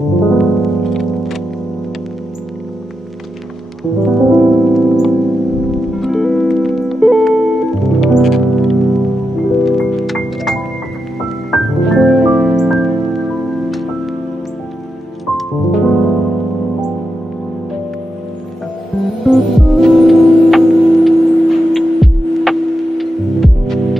Ooh.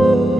Thank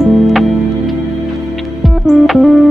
Mm-hmm.